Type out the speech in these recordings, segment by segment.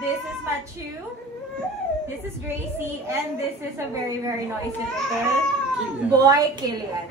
This is Machu. This is Gracie, and this is a very very noisy little boy, Kylian.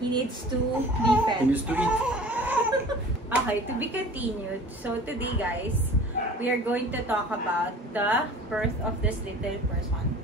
He needs to be He fed. used to eat. Okay, to be continued. So today guys, we are going to talk about the birth of this little person.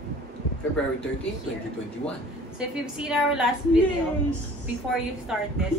February 13, 2021. So if you've seen our last video, before you start this,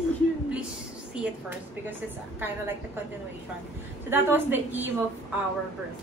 please see it first because it's kind of like the continuation. So that was the eve of our birth.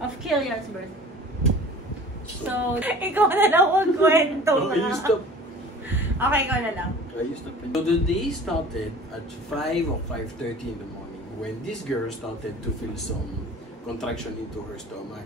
Of Kylian's birth. So, ikaw na lang magkwento Oh, you na. stop. Okay, ikaw na lang. You stop. So the day started at 5 or 5.30 in the morning when this girl started to feel some contraction into her stomach.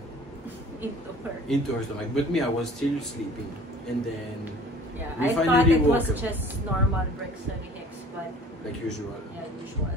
Into her. Into her stomach. But me, I was still sleeping. And then, Yeah, I thought it was up. just normal Braxton Hicks, but like usual. yeah, usual.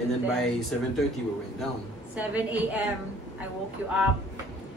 And then Then- by 7.30, we went down. 7 a.m. I woke you up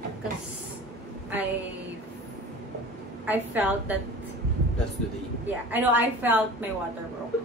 because I I felt that That's the day. yeah I know I felt my water broke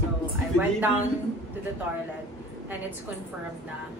so I went down to the toilet and it's confirmed na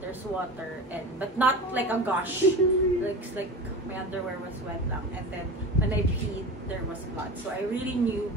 there's water and but not like a gush. Like like my underwear was wet lang. And then when I peed there was blood. So I really knew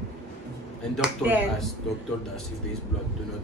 And doctor Then- asked, doctor asked if there's blood, do not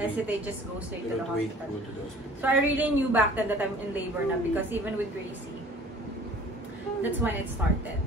hesitate just go straight do to the not wait, hospital go to the hospital. So I really knew back then that I'm in labor now because even with Gracie, that's when it started.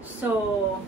So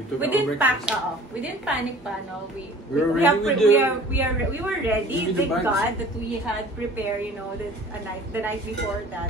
We took we didn't pack, breakfast. uh, we didn't panic pa, no. We We were we, ready we are we are we were ready. The Thank. God that we had prepared, you know, the a night the night before that.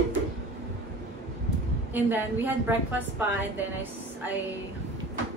And then we had breakfast pa, and then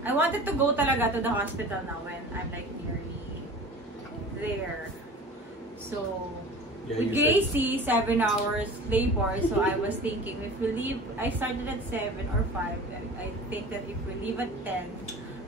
I wanted to go talaga to the hospital now when I'm like nearly there. So Yeah, with you said- seven hours labor. So I was thinking if we leave, I started at seven or five. I, I think that if we leave at ten,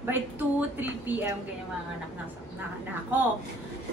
by 2, 3 p.m. ganyan mga anak na, na, na ako.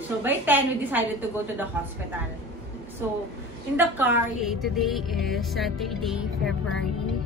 So by 10, we decided to go to the hospital. So in the car, okay, today is Saturday, February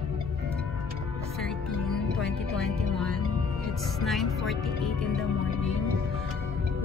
13, 2021. It's 9.48 in the morning.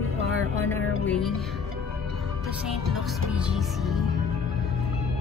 We are on our way to St. Luke's BGC.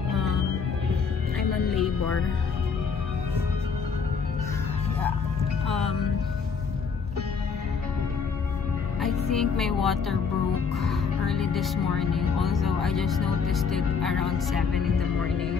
Um, I'm on labor. Yeah. Um, think my water broke early this morning. Although I just noticed it around 7 in the morning.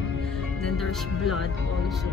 Then there's blood also.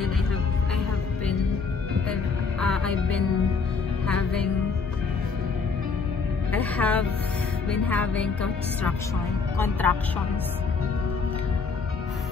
Then I have I have been uh, I've been having I have been having construction contractions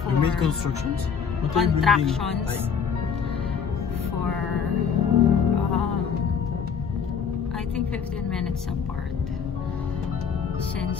You made for- constructions? What contractions for minutes apart since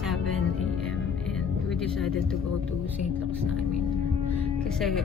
7 a.m. and we decided to go to St. Luke's namin kasi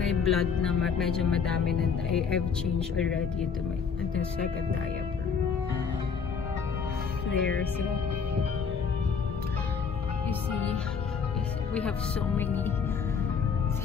may blood na medyo madami na I, I've changed already into my into second diaper there so you see we have so many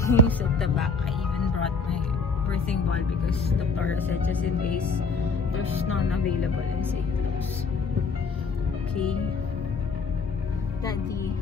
things at the back I even brought my birthing ball because Dr. said just in case there's not available in St. Luke's okay Daddy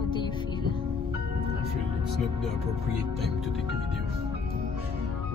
how do you feel? I feel it's not the appropriate time to take a video.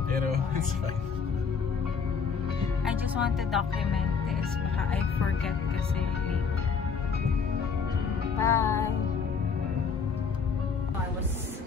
Pero it's fine. I just want to document this baka I forget kasi later bye I was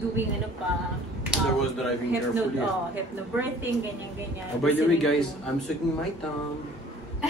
doing ano pa I um, was driving hypno, carefully. oh, hypnobirthing, ganyan, ganyan. Oh, by the way, guys, I'm sucking my thumb.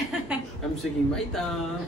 I'm sucking my thumb.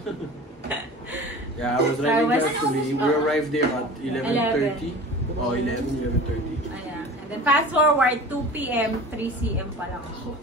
yeah, I was I driving was- carefully. We uh, arrived there at 11.30. Oh, 11, 11.30. Ayan. And then fast forward, 2 p.m., 3 cm pa lang ako.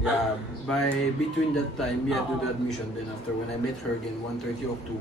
Yeah, by between that time, we had to do the admission. Then after, when I met her again, 1.30 or 2,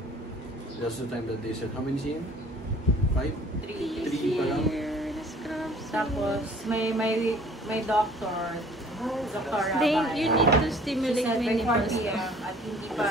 that's the time that they said, how many cm? 5? 3 Three pa lang. Tapos, may, may, may doctor, Dr. They, you need to stimulate said my by 4 nipples. p.m. at hindi pa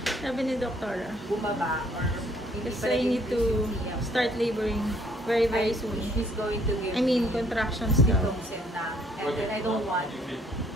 Sabi ni Doktora. bumaba or hindi Kasi I need to 6 p.m. start laboring very, very I- soon. She's going to give I mean, contractions daw. Digoxin na. And then I don't want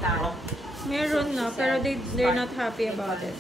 that. Meron na, pero they, they're not happy about it.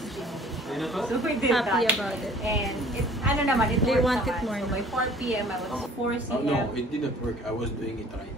So we did Happy that. about it. And it, ano naman, it They worked want it more So by 4 p.m. I was oh. forcing Oh, no, it didn't work. I was doing it right.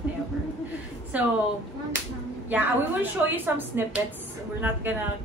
Whatever. So, yeah, we will show you some snippets. We're not gonna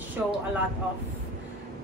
show a lot of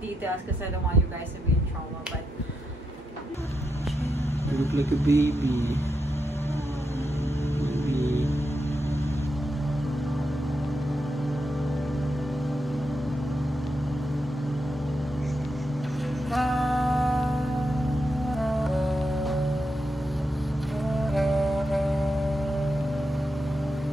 details because I don't want you guys to be in trauma. But You look like a baby. Baby.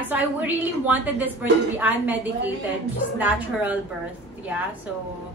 Yeah, so I really wanted this birth to be unmedicated, just natural birth. Yeah, so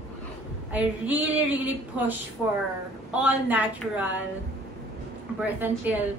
I really, really pushed for all natural birth until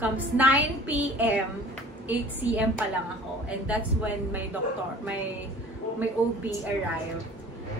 comes 9 p.m. 8 c.m. pa lang ako. And that's when my doctor, my my OB arrived.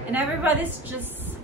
And everybody's just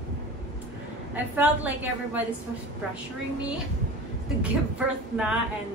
I felt like everybody's pressuring me to give birth na and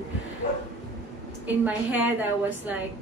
in my head I was like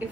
if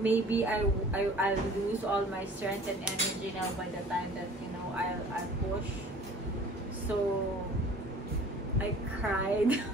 maybe I, I I'll lose all my strength and energy now by the time that you know I'll I'll push. So I cried.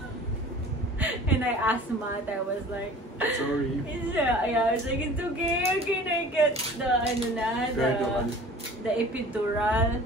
And I asked Math I was like Sorry. yeah, yeah, I was like it's okay can I get the ano na the, the epidural.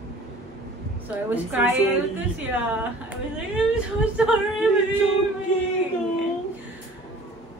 So I was I'm so crying because yeah I was like I'm so sorry baby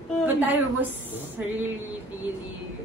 But um, I was really, really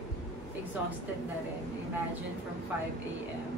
exhausted na rin. Imagine from 5 a.m.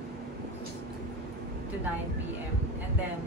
to 9 p.m. And then,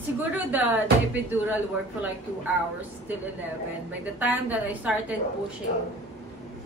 siguro the, the epidural worked for like 2 hours till 11. By the time that I started pushing,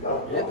Yeah.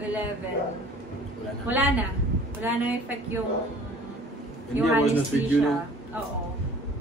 11, Wala na. wala na. Effect yung Hindi, yung I was not with you, no? anesthesia. Oo.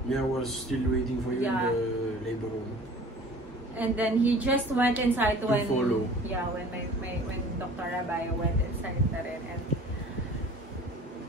Me, I was still waiting for you Yeah. in the labor room. And then he just went inside To when follow. yeah when my, my when Dr. Rabayo went inside na rin and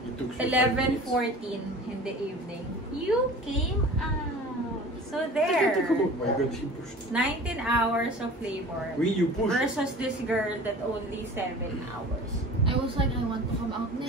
It took you five minutes. 11:14 in the evening you came out so Oh there my god, she pushed. 19 hours of labor We, you pushed. versus this girl that only 7 hours I was like, I want to come out na.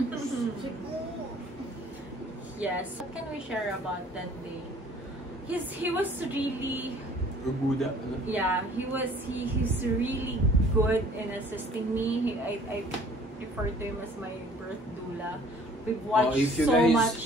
I was like, oh. yes what can we share about that day He's, he was really ano? yeah he was he he's really good in assisting me he, I, I refer to him as my birth doula we've watched Oh, if you so guys- much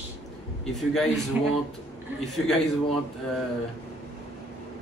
If you guys want, if you guys want, uh,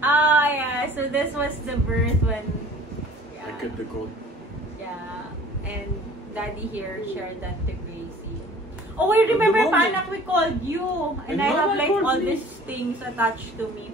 ah yeah so this was the birth when I yeah, cut the code. yeah and daddy here shared that to Gracie oh I remember The panak we called you and And I have like all me. these things attached to me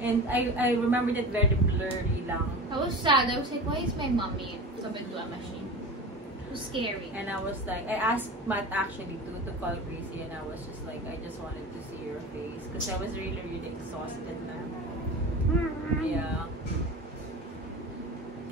and I I remembered it very blurry lang I was sad. I was like, why is my mommy sa Bedua machine? It was scary. And I was like, I asked Math actually to, to call Gracie and I was just like, I just wanted to see your face because I was really, really exhausted na. Yeah.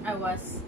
I was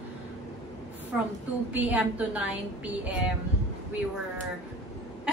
from 2 p.m. to 9 p.m. We were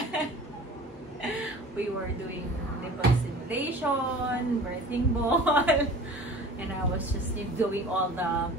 we were doing nipple stimulation, birthing ball, and I was just doing all the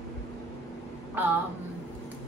um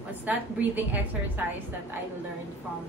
what's that breathing exercise that I learned from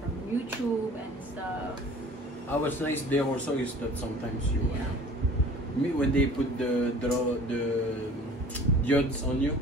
from YouTube and stuff. Uh, was nice there also is that sometimes you Yeah. me when they put the draw the diodes on you,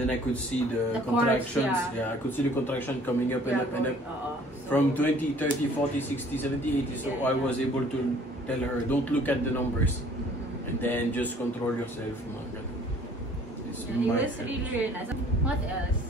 then I could see the, The chords, contractions. yeah. I could see the contraction coming up and Yeah, up and up. going- oo. So, From 20, 30, 40, 60, 70, 80. So Yeah, I was able to tell her, don't look at the numbers. Mhm. And then just control yourself. mga ganun. It's Yeah, it my was really, really nice. What else?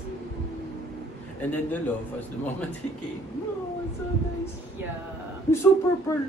And then the love was the moment he came. Oh, it's so nice. Yeah. He's so purple.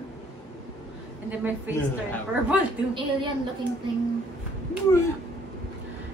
And then my face Yeah. turned purple too. Alien looking thing.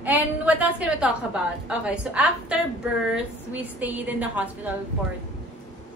And what else can we talk about? Okay, so after birth, we stayed in the hospital for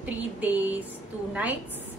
three days, two nights.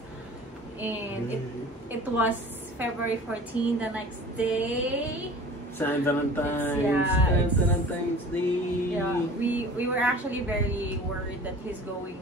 And it, it was February 14, the next day. Saint Valentine's. Yeah, Saint Valentine's Day. Yeah, we, we were actually very worried that he's going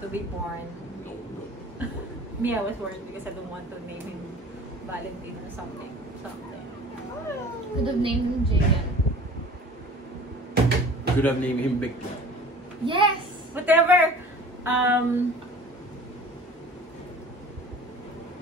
to be born. No, no. Me, I was worried because I don't want to name him Valentine or something. Something. Could have named him Jagan. Could have named him Becky. Yes! Whatever. Um,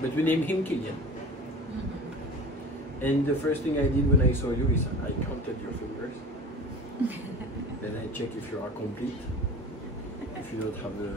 But we named him Kylian. And the first thing I did when I saw you is I counted your fingers. then I check if you are complete. If you don't have the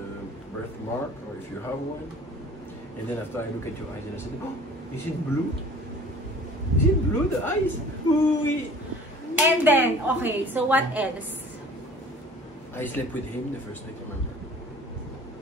birthmark or if you have one. And then after I look at your eyes and I said, oh, is it blue? Is it blue, the eyes? Ooh, and then, okay, so what else? I slept with him the first night, remember?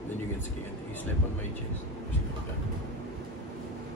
Then you get scared. He slept on my chest. We slept like that.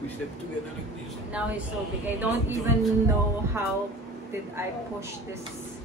We slept together like this. Now he's so big. I don't even know how did I push this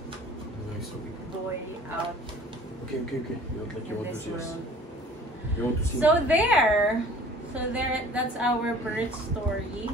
so boy out Okay, okay, okay. You look like you in want to see us. You want to see So there. So there, that's our bird story.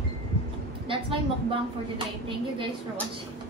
That's my mukbang for today. Thank you guys for watching.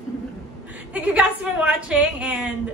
Thank you guys for watching and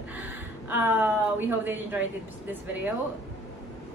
uh, we hope they enjoyed this, this video.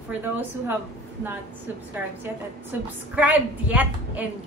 For those who have not subscribed yet, uh, subscribed yet and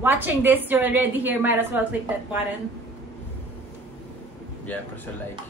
watching this, you're already here, might as well click that button. Yeah, press a like.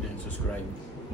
Then subscribe.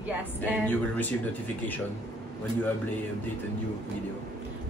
Yes, Then and, you will receive notification when you update a new video.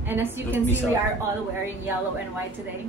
and as you don't can see, miss we are all wearing yellow and white today.